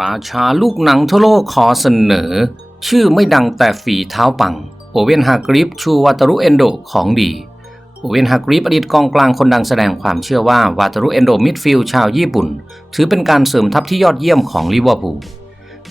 ราชาลูกหนังทั่วโลกขอเสนอ ชื่อไม่ดังแต่ฝีเท้าปังโอเวนฮากริฟชูวาตรุเอนโดของดีโอเวนฮากริฟอดีตกองกลางคนดังแสดงความเชื่อว่าวาตารุเอนโดมิดฟิลด์ชาวญี่ปุ่น ถือเป็นการเสริมทัพที่ยอดเยี่ยมของลิเวอร์พูล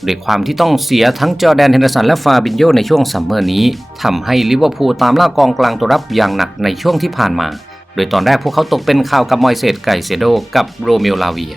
ด้วยความที่ต้องเสียทั้งจอแดนเฮนเดอร์สันและฟาบินโยในช่วงซัมเมอร์นี้ทำให้ลิเวอร์พูลตามล่ากองกลางตัวรับอย่างหนักในช่วงที่ผ่านมา โดยตอนแรกพวกเขาตกเป็นข่าวกับมอยเซตไก่เซโดกับโรเมโอลาเวีย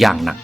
อย่างหนัก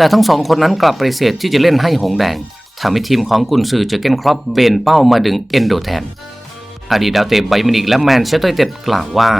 แต่ทั้งสองคนนั้นกลับปฏิเสธที่จะเล่นให้หงแดงทำให้ทีมของกุนซือเจอเกนครอปเบนเป้ามาดึงเอนโดแทน อดีตดาวเตะไบมินิกและแมนเชสเตอร์เต็ดกล่าวว่า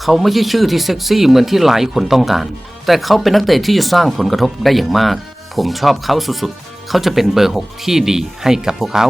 เขาไม่ใช่ชื่อที่เซ็กซี่เหมือนที่หลายคนต้องการ แต่เขาเป็นนักเตะที่จะสร้างผลกระทบได้อย่างมาก ผมชอบเขาสุดๆ เขาจะเป็นเบอร์ 6 ที่ดีให้กับพวกเขา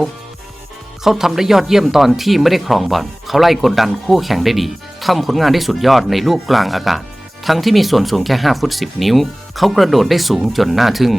เขาทำได้ยอดเยี่ยมตอนที่ไม่ได้ครองบอลเขาไล่กดดันคู่แข่งได้ดีทำผลงานได้สุดยอดในลูกกลางอากาศ ทั้งที่มีส่วนสูงแค่ 5 ฟุต 10 นิ้ว เขากระโดดได้สูงจนน่าทึ่ง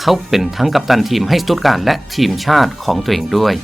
เขาเป็นทั้งกัปตันทีมให้สตุตการ์ดและทีมชาติของตัวเองด้วย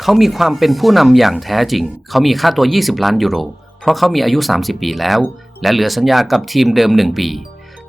เขามีความเป็นผู้นำอย่างแท้จริง เขามีค่าตัว 20 ล้านยูโร เพราะเขามีอายุ 30 ปีแล้ว และเหลือสัญญากับทีมเดิม 1 ปี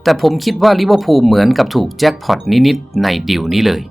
แต่ผมคิดว่าลิเวอร์พูลเหมือนกับถูกแจ็คพอตนิดๆในดิวนี้เลย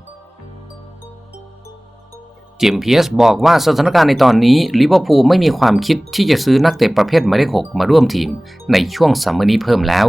จมเพียสบอกว่าสถานการณ์ในตอนนี้ลิเวอร์พูลไม่มีความคิดที่จะซื้อนักเตะประเภทหมายเลข6มาร่วมทีม ในช่วงซัมเมอร์นี้เพิ่มแล้ว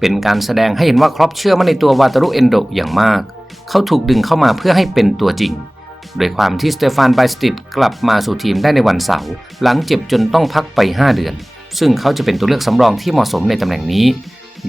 เป็นการแสดงให้เห็นว่าครอปเชื่อมั่นในตัววาตารุเอนโดอย่างมาก เขาถูกดึงเข้ามาเพื่อให้เป็นตัวจริง โดยความที่สเตฟานไบสติดกลับมาสู่ทีมได้ในวันเสาร์หลังเจ็บจนต้องพักไป 5 เดือน ซึ่งเขาจะเป็นตัวเลือกสำรองที่เหมาะสมในตำแหน่งนี้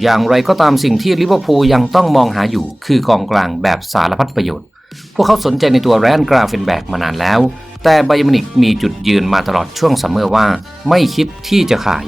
อย่างไรก็ตามสิ่งที่ลิเวอร์พูลยังต้องมองหาอยู่คือกองกลางแบบสารพัดประโยชน์ พวกเขาสนใจในตัวแรนกราเฟนแบกมานานแล้ว แต่ไบยมินิกมีจุดยืนมาตลอดช่วงซัมเมอร์ว่าไม่คิดที่จะขาย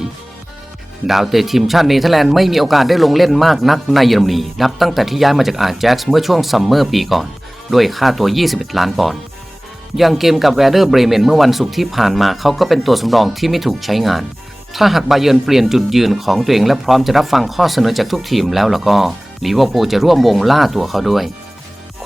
ดาวเตะทีมชาติเนเธอร์แลนด์ไม่มีโอกาสได้ลงเล่นมากนักในเยอรมนี นับตั้งแต่ที่ย้ายมาจากอาร์แจ็กซ์เมื่อช่วงซัมเมอร์ปีก่อน ด้วยค่าตัว 21 ล้านปอนด์อย่างเกมกับแวเดอร์เบรเมนเมื่อวันศุกร์ที่ผ่านมาเขาก็เป็นตัวสำรองที่ไม่ถูกใช้งาน ถ้าหากบาเยิร์นเปลี่ยนจุดยืนของตัวเองและพร้อมจะรับฟังข้อเสนอจากทุกทีมแล้วล่ะก็ลิเวอร์พูลจะร่วมวงล่าตัวเขาด้วย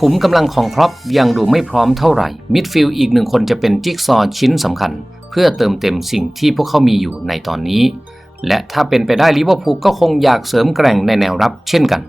ขุมกำลังของครอปยังดูไม่พร้อมเท่าไหร่ มิดฟิลด์อีกหนึ่งคนจะเป็นจิ๊กซอว์ชิ้นสำคัญ เพื่อเติมเต็มสิ่งที่พวกเขามีอยู่ในตอนนี้ และถ้าเป็นไปได้ลิเวอร์พูลก็คงอยากเสริมแกร่งในแนวรับเช่นกัน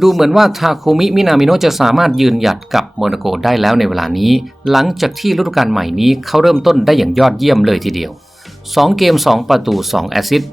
ดูเหมือนว่าทาคุมิมินามิโนจะสามารถยืนหยัดกับโมนาโกได้แล้วในเวลานี้ หลังจากที่ฤดูกาลใหม่นี้เขาเริ่มต้นได้อย่างยอดเยี่ยมเลยทีเดียว 2 เกม 2 ประตู 2 แอสซิสต์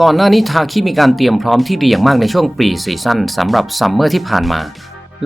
ก่อนหน้านี้ทาคิมีการเตรียมพร้อมที่ดีอย่างมากในช่วงปรีซีซั่นสำหรับซัมเมอร์ที่ผ่านมา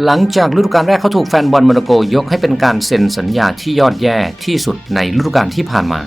หลังจากฤดูกาลแรกเขาถูกแฟนบอลโมนาโกยกให้เป็นการเซ็นสัญญาที่ยอดแย่ที่สุดในฤดูกาลที่ผ่านมา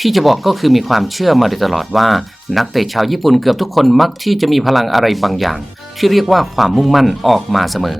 ที่จะบอกก็คือมีความเชื่อมาโดยตลอดว่า นักเตะชาวญี่ปุ่นเกือบทุกคนมักที่จะมีพลังอะไรบางอย่าง ที่เรียกว่าความมุ่งมั่นออกมาเสมอ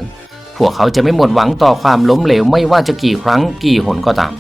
พวกเขาจะไม่หมดหวังต่อความล้มเหลวไม่ว่าจะกี่ครั้งกี่หนก็ตาม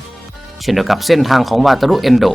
เช่นเดียวกับเส้นทางของวาตารุเอนโด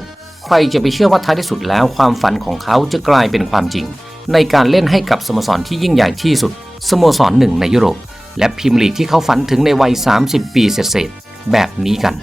ใครจะไปเชื่อว่าท้ายที่สุดแล้วความฝันของเขาจะกลายเป็นความจริง ในการเล่นให้กับสโมสรที่ยิ่งใหญ่ที่สุด สโมสรหนึ่งในยุโรป และพิมลีกที่เขาฝันถึงในวัย 30 ปีเศษๆแบบนี้กัน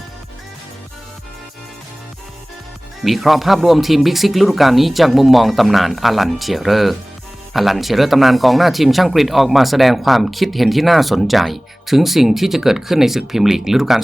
วิเคราะห์ภาพรวมทีมบิ๊กซิกฤดูกาลนี้จากมุมมองตำนานอลันเชียเรอร์ อลันเชเรอร์ตำนานกองหน้าทีมช่างกรีฑออกมาแสดงความคิดเห็นที่น่าสนใจ ถึงสิ่งที่จะเกิดขึ้นในศึกพรีเมียร์ลีกฤดูกาล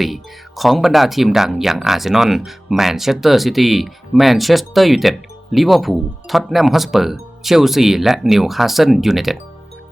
2023-2024 ของบรรดาทีมดังอย่างอาร์เซนอล แมนเชสเตอร์ซิตี้ แมนเชสเตอร์ยูไนเต็ด ลิเวอร์พูล ท็อตแนมฮอสเปอร์ เชลซี และนิวคาสเซิลยูไนเต็ด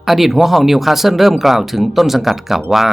อดีตหัวหอกนิวคาสเซิลเริ่มกล่าวถึงต้นสังกัดเก่าว่า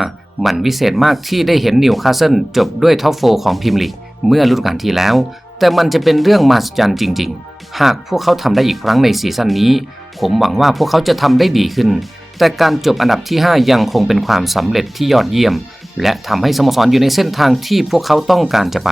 มันวิเศษมากที่ได้เห็นนิวคาสเซิลจบด้วยท็อปโฟของพรีเมียร์ลีกเมื่อฤดูกาลที่แล้ว แต่มันจะเป็นเรื่องมหัศจรรย์จริง ๆ หากพวกเขาทำได้อีกครั้งในซีซั่นนี้ ผมหวังว่าพวกเขาจะทำได้ดีขึ้น แต่การจบอันดับที่ 5 ยังคงเป็นความสำเร็จที่ยอดเยี่ยม และทำให้สโมสรอยู่ในเส้นทางที่พวกเขาต้องการจะไป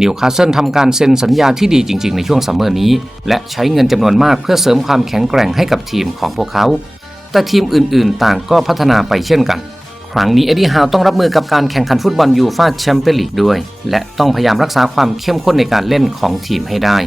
นิวคาสเซิลทำการเซ็นสัญญาที่ดีจริง ๆ ในช่วงซัมเมอร์นี้ และใช้เงินจำนวนมากเพื่อเสริมความแข็งแกร่งให้กับทีมของพวกเขา แต่ทีมอื่นๆ ต่างก็พัฒนาไปเช่นกัน ครั้งนี้เอ็ดดี้ฮาวต้องรับมือกับการแข่งขันฟุตบอลยูฟ่าแชมเปี้ยนลีกด้วย และต้องพยายามรักษาความเข้มข้นในการเล่นของทีมให้ได้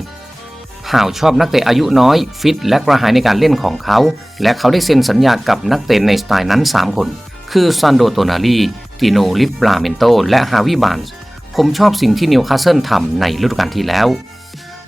ฮาวชอบนักเตะอายุน้อย ฟิตและกระหายในการเล่นของเขา และเขาได้เซ็นสัญญากับนักเตะในสไตล์นั้น 3 คน คือซันโดโตนาลีติโนลิปราเมนโต และฮาวิบานส์ผมชอบสิ่งที่นิวคาสเซิลทำในฤดูกาลที่แล้ว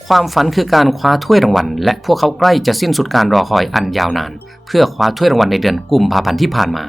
ความฝันคือการคว้าถ้วยรางวัล และพวกเขาใกล้จะสิ้นสุดการรอคอยอันยาวนาน เพื่อคว้าถ้วยรางวัลในเดือนกุมภาพันธ์ที่ผ่านมา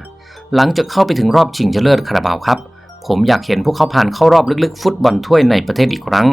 หลังจากเข้าไปถึงรอบชิงชนะเลิศคาราบาวครับ ผมอยากเห็นพวกเขาผ่านเข้ารอบลึกๆ ฟุตบอลถ้วยในประเทศอีกครั้ง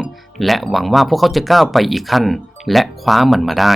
และหวังว่าพวกเขาจะก้าวไปอีกขั้น และคว้ามันมาได้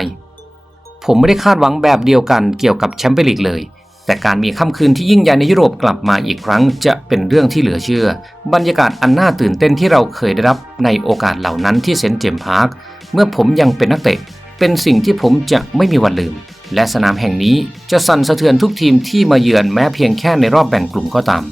ผมไม่ได้คาดหวังแบบเดียวกันเกี่ยวกับแชมเปี้ยนลีกเลย แต่การมีค่ำคืนที่ยิ่งใหญ่ในยุโรปกลับมาอีกครั้ง จะเป็นเรื่องที่เหลือเชื่อ บรรยากาศอันน่าตื่นเต้นที่เราเคยได้รับในโอกาสเหล่านั้นที่เซนต์เจมส์พาร์คเมื่อผมยังเป็นนักเตะเป็นสิ่งที่ผมจะไม่มีวันลืม และสนามแห่งนี้จะสั่นสะเทือนทุกทีมที่มาเยือนแม้เพียงแค่ในรอบแบ่งกลุ่มก็ตาม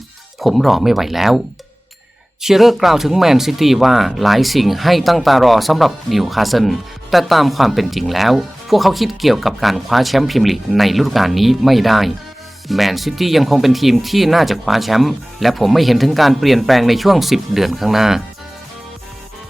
ผมรอไม่ไหวแล้วเชียร์เรอร์กล่าวถึงแมนซิตี้ว่าหลายสิ่งให้ตั้งตารอสำหรับนิวคาสเซิลแต่ตามความเป็นจริงแล้ว พวกเขาคิดเกี่ยวกับการคว้าแชมป์พรีเมียร์ลีกในฤดูกาลนี้ไม่ได้แมนซิตี้ยังคงเป็นทีมที่น่าจะคว้าแชมป์และผมไม่เห็นถึงการเปลี่ยนแปลงในช่วง 10 เดือนข้างหน้า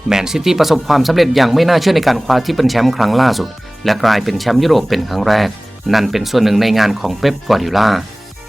แมนซิตี้ประสบความสำเร็จอย่างไม่น่าเชื่อในการคว้าที่เป็นแชมป์ครั้งล่าสุด และกลายเป็นแชมป์ยุโรปเป็นครั้งแรก นั่นเป็นส่วนหนึ่งในงานของเป๊ปกวาดิโอลา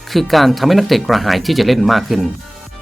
คือการทำให้นักเตะกระหายที่จะเล่นมากขึ้น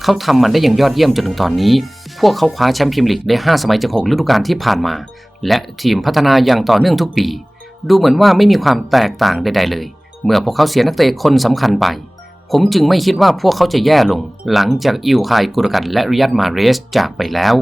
เขาทำมันได้อย่างยอดเยี่ยมจนถึงตอนนี้ พวกเขาคว้าแชมป์พรีเมียร์ลีกได้ 5 สมัยจาก 6 ฤดูกาลที่ผ่านมา และทีมพัฒนาอย่างต่อเนื่องทุกปี ดูเหมือนว่าไม่มีความแตกต่างใดๆเลย เมื่อพวกเขาเสียนักเตะคนสำคัญไป ผมจึงไม่คิดว่าพวกเขาจะแย่ลง หลังจากอิวคายกุรกันและริยัตมาเรสจากไปแล้ว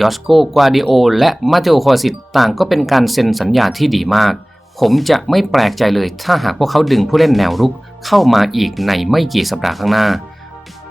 ยอสโกกวาดิโอ และมาเตโอคอสิตต่างก็เป็นการเซ็นสัญญาที่ดีมาก ผมจะไม่แปลกใจเลยถ้าหากพวกเขาดึงผู้เล่นแนวรุกเข้ามาอีกในไม่กี่สัปดาห์ข้างหน้า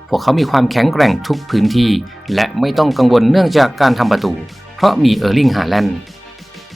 พวกเขามีความแข็งแกร่งทุกพื้นที่ และไม่ต้องกังวลเนื่องจากการทำประตู เพราะมีเออร์ลิงฮาแลนด์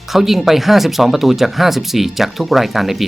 เขายิงไป 52 ประตูจาก 54 จากทุกรายการในปี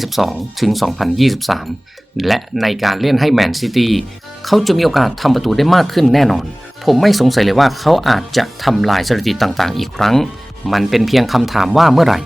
2022 ถึง 2023 และในการเล่นให้แมนซิตี้เขาจะมีโอกาสทำประตูได้มากขึ้นแน่นอน ผมไม่สงสัยเลยว่าเขาอาจจะทำลายสถิติต่างๆ อีกครั้ง มันเป็นเพียงคำถามว่าเมื่อไหร่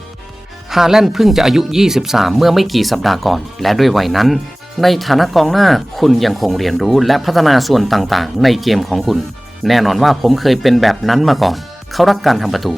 ฮาแลนด์เพิ่งจะอายุ 23 เมื่อไม่กี่สัปดาห์ก่อน และด้วยวัยนั้น ในฐานะกองหน้าคุณยังคงเรียนรู้และพัฒนาส่วนต่างๆ ในเกมของคุณ แน่นอนว่าผมเคยเป็นแบบนั้นมาก่อน เขารักการทำประตู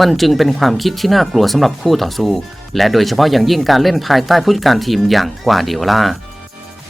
มันจึงเป็นความคิดที่น่ากลัวสำหรับคู่ต่อสู้ และโดยเฉพาะอย่างยิ่งการเล่นภายใต้ผู้จัดการทีมอย่างกวาเดียล่า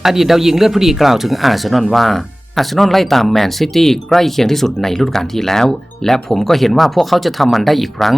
อดีตดาวยิงเลือดผู้ดีกล่าวถึงอาร์เซนอลว่า อาร์เซนอลไล่ตามแมนซิตี้ใกล้เคียงที่สุดในฤดูกาลที่แล้ว และผมก็เห็นว่าพวกเขาจะทำมันได้อีกครั้ง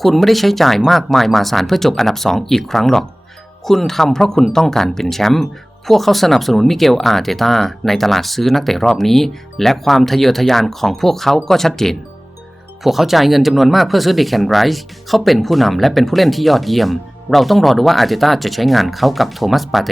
คุณไม่ได้ใช้จ่ายมากมายมาศาลเพื่อจบอันดับ 2 อีกครั้งหรอก คุณทำเพราะคุณต้องการเป็นแชมป์พวกเขาสนับสนุนมิเกลอาร์เตต้าในตลาดซื้อนักเตะรอบนี้ และความทะเยอทะยานของพวกเขาก็ชัดเจน พวกเขาจ่ายเงินจำนวนมากเพื่อซื้อเดคแคนไรส์เขาเป็นผู้นำและเป็นผู้เล่นที่ยอดเยี่ยม เราต้องรอดูว่าอาร์เตต้าจะใช้งานเขากับโทมัสปาเต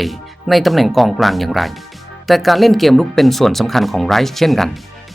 ในตำแหน่งกองกลางอย่างไร แต่การเล่นเกมลุกเป็นส่วนสำคัญของไรส์เช่นกัน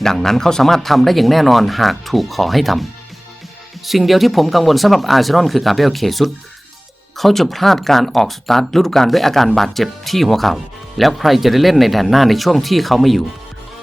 ดังนั้นเขาสามารถทำได้อย่างแน่นอนหากถูกขอให้ทำ สิ่งเดียวที่ผมกังวลสำหรับอาร์เซนอลคือกาเบรียลเคซุสเขาจะพลาดการออกสตาร์ทฤดูกาลด้วยอาการบาดเจ็บที่หัวเขา่า แล้วใครจะได้เล่นในแดนหน้าในช่วงที่เขาไม่อยู่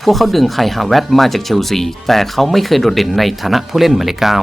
พวกเขาดึงไคฮาเวตมาจากเชลซี แต่เขาไม่เคยโดดเด่นในฐานะผู้เล่นหมายเลขเก้า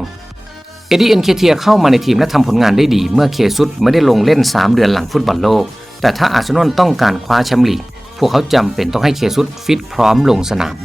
เอ็ดดี้เอ็นเคเทียเข้ามาในทีมและทำผลงานได้ดี เมื่อเคซุสไม่ได้ลงเล่น 3 เดือนหลังฟุตบอลโลก แต่ถ้าอาร์เซนอลต้องการคว้าแชมป์ลีก วกเขาจำเป็นต้องให้เคซุสฟิตพร้อมลงสนาม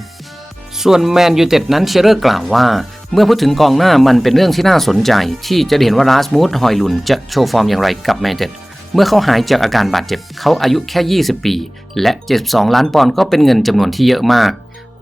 ส่วนแมนยูเต็ดนั้นเชยร์เรอร์กล่าวว่า เมื่อพูดถึงกองหน้ามันเป็นเรื่องที่น่าสนใจ ที่จะได้เห็นว่าลาสมูดฮอยลุนจะโชว์ฟอร์มอย่างไรกับแมนเต็ดเมื่อเขาหายจากอาการบาดเจ็บเขาอายุแค่ 20 ปี และ 72 ล้านปอนด์ก็เป็นเงินจำนวนที่เยอะมาก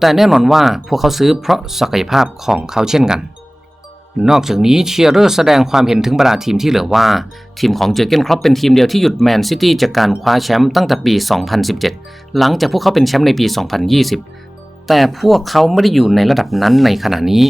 แต่แน่นอนว่าพวกเขาซื้อเพราะศักยภาพของเขาเช่นกัน นอกจากนี้เชียร์เรอร์แสดงความเห็นถึงบรรดาทีมที่เหลือว่า ทีมของเจอเกนครอปเป็นทีมเดียวที่หยุดแมนซิตี้จากการคว้าแชมป์ตั้งแต่ปี 2017 หลังจากพวกเขาเป็นแชมป์ในปี 2020 แต่พวกเขาไม่ได้อยู่ในระดับนั้นในขณะนี้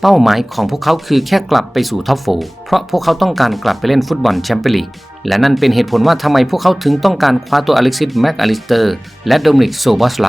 เป้าหมายของพวกเขาคือแค่กลับไปสู่ท็อปโฟเพราะพวกเขาต้องการกลับไปเล่นฟุตบอลแชมเปี้ยนลีกและนั่นเป็นเหตุผลว่าทำไมพวกเขาถึงต้องการคว้าตัวอเล็กซิสแม็กอลิสเตอร์และโดมินิกโซบอสไล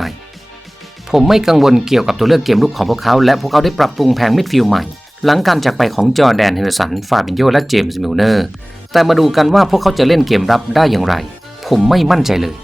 ผมไม่กังวลเกี่ยวกับตัวเลือกเกมลุกของพวกเขา และพวกเขาได้ปรับปรุงแผงมิดฟิลด์ใหม่ หลังการจากไปของจอแดนเฮนเดอร์สัน ฟาบินโยและเจมส์มิลเนอร์ แต่มาดูกันว่าพวกเขาจะเล่นเกมรับได้อย่างไร ผมไม่มั่นใจเลย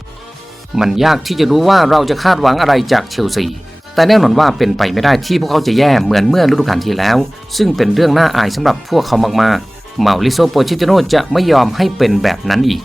มันยากที่จะรู้ว่าเราจะคาดหวังอะไรจากเชลซี แต่แน่นอนว่าเป็นไปไม่ได้ที่พวกเขาจะแย่เหมือนเมื่อฤดูกาลที่แล้ว ซึ่งเป็นเรื่องน่าอายสำหรับพวกเขามากๆ เมาลิโซโปชิติโนจะไม่ยอมให้เป็นแบบนั้นอีก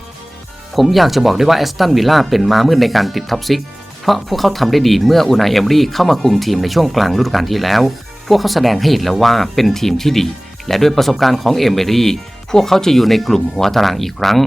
ผมอยากจะบอกได้ว่าแอสตันวิลล่าเป็นม้ามืดในการติดท็อปซิกเพราะพวกเขาทำได้ดีเมื่ออูนายเอมรี่เข้ามาคุมทีมในช่วงกลางฤดูกาลที่แล้ว พวกเขาแสดงให้เห็นแล้วว่าเป็นทีมที่ดี และด้วยประสบการณ์ของเอมเบรี่ พวกเขาจะอยู่ในกลุ่มหัวตารางอีกครั้ง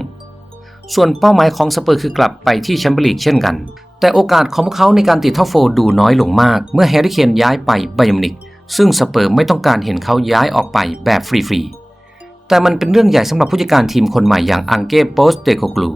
ส่วนเป้าหมายของสเปอร์คือกลับไปที่แชมเปี้ยนลีกเช่นกัน แต่โอกาสของพวกเขาในการติดท็อปโฟดูน้อยลงมาก เมื่อแฮร์รี่เคนย้ายไปไบยอมนิกซึ่งสเปอร์ไม่ต้องการเห็นเขาย้ายออกไปแบบฟรีๆ แต่มันเป็นเรื่องใหญ่สำหรับผู้จัดการทีมคนใหม่อย่างอังเก้โปสเตโกกลู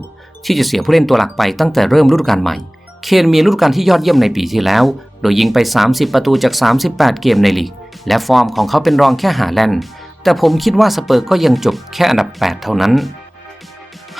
ที่จะเสียผู้เล่นตัวหลักไปตั้งแต่เริ่มฤดูกาลใหม่ เคนมีฤดูกาลที่ยอดเยี่ยมในปีที่แล้ว โดยยิงไป 30 ประตูจาก 38 เกมในลีก และฟอร์มของเขาเป็นรองแค่หาแลนด์แต่ผมคิดว่าสเปอร์ก็ยังจบแค่อันดับ 8 เท่านั้น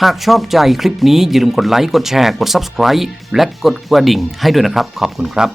หากชอบใจคลิปนี้อย่าลืมกดไลค์ กดแชร์ กด Subscribe และกดกระดิ่งให้ด้วยนะครับ ขอบคุณครับ